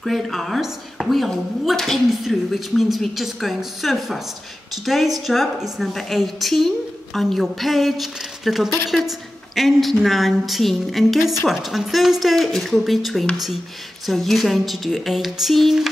grade R's, we are whipping through, which means we're just going so fast. Today's job is number 18 on your page, little booklets, and 19. And guess what? On Thursday, it will be 20. So you're going to do 18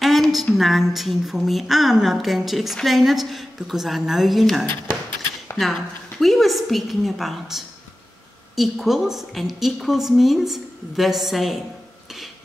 and 19 for me. I'm not going to explain it because I know you know. Now, we were speaking about equals, and equals means the same.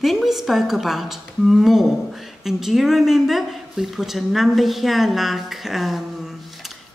Then we spoke about more. And do you remember? We put a number here like um,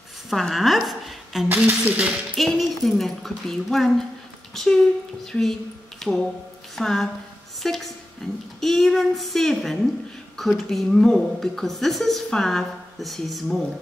5 and we said that anything that could be one, two, three, four, five, six, and even 7 could be more because this is 5, this is more.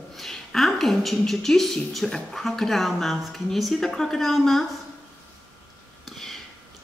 I'm going to introduce you to a crocodile mouth. Can you see the crocodile mouth?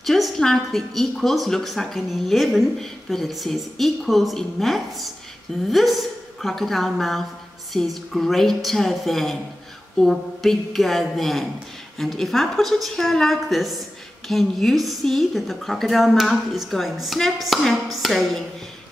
Just like the equals looks like an 11, but it says equals in maths, this crocodile mouth says greater than or bigger than. And if I put it here like this, can you see that the crocodile mouth is going snap, snap, saying,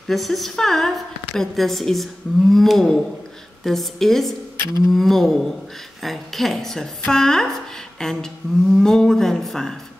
this is five, but this is more. This is more. Okay, so five and more than five.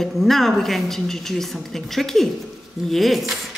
But now we're going to introduce something tricky. Yes.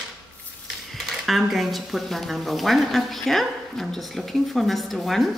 I'm going to put my number one up here. I'm just looking for Mr. One.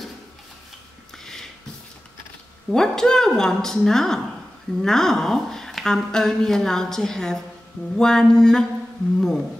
What do I want now? Now I'm only allowed to have one more.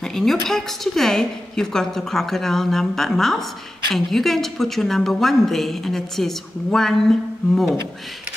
Now in your packs today, you've got the crocodile number mouth, and you're going to put your number one there, and it says one more.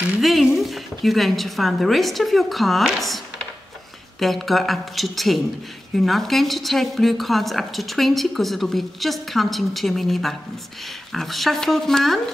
Then you're going to find the rest of your cards that go up to 10. You're not going to take blue cards up to 20 because it'll be just counting too many buttons. I've shuffled mine,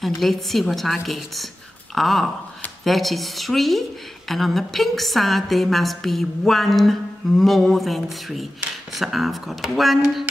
and let's see what I get. Ah, that is three, and on the pink side, there must be one more than three. So I've got one,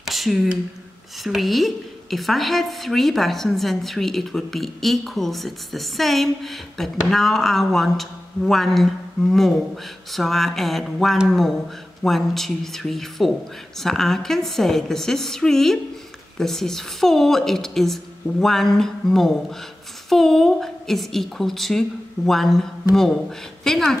two, three. If I had three buttons and three, it would be equals. It's the same, but now I want one more. So I add one more. One, two, three, four. So I can say this is three, this is four, it is one more. 4 is equal to 1 more. Then I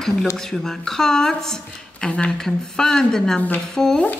can look through my cards and I can find the number 4.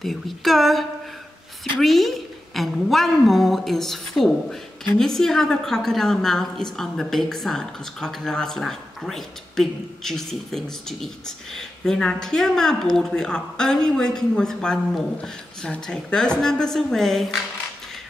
There we go. 3 and 1 more is 4. Can you see how the crocodile mouth is on the big side? Because crocodiles like great big juicy things to eat. Then I clear my board. We are only working with one more. So I take those numbers away.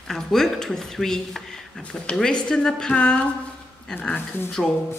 I've worked with three. I put the rest in the pile and I can draw.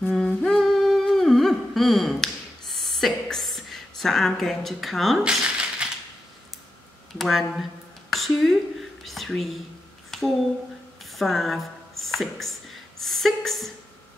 Mm -hmm, Six. So I'm going to count. One, two, three, four, five, six. Six,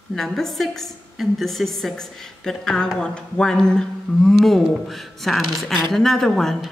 number six, and this is six. But I want one more. So I must add another one.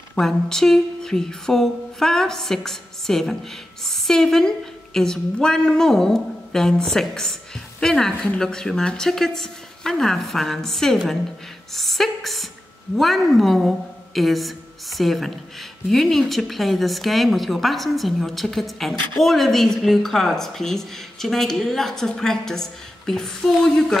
One, two, three, four, five, six, seven. Seven is one more than six. Then I can look through my tickets and I find seven. Six, one more is seven. You need to play this game with your buttons and your tickets and all of these blue cards, please, to make lots of practice before you go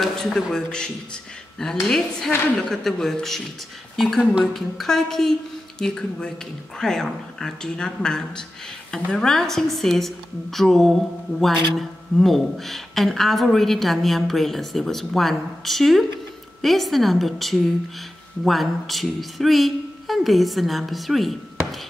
to the worksheet. Now let's have a look at the worksheet. You can work in Koki, you can work in crayon. I do not mind. And the writing says draw one more. And I've already done the umbrellas. There was one, two. There's the number two. One, two, three. And there's the number three.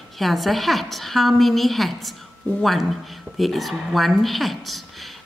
Here's a hat. How many hats? One. There is one hat.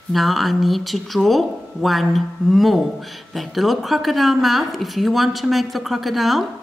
Now I need to draw one more. That little crocodile mouth, if you want to make the crocodile,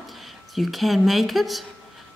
you can make it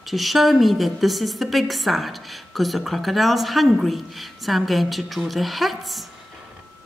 to show me that this is the big side because the crocodile's hungry. So I'm going to draw the hats.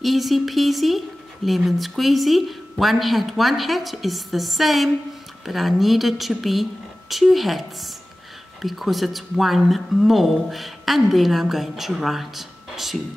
Easy peasy, lemon squeezy. One hat, one hat is the same, but I need it to be two hats because it's one more. And then I'm going to write two.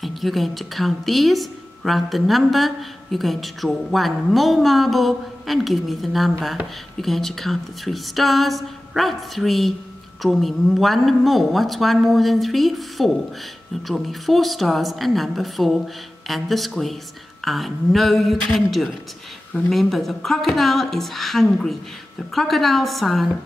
And you're going to count these. write the number. You're going to draw one more marble and give me the number. You're going to count the three stars, write three, draw me one more. What's one more than three? Four. You draw me four stars and number four and the squares. I know you can do it. Remember, the crocodile is hungry. The crocodile sign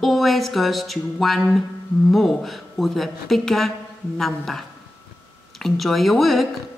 always goes to one more or the bigger number. Enjoy your work.